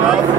love.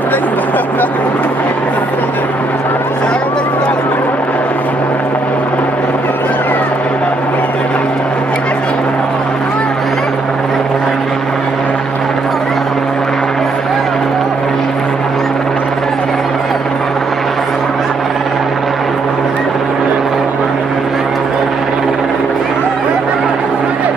Perfecto.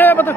哎不对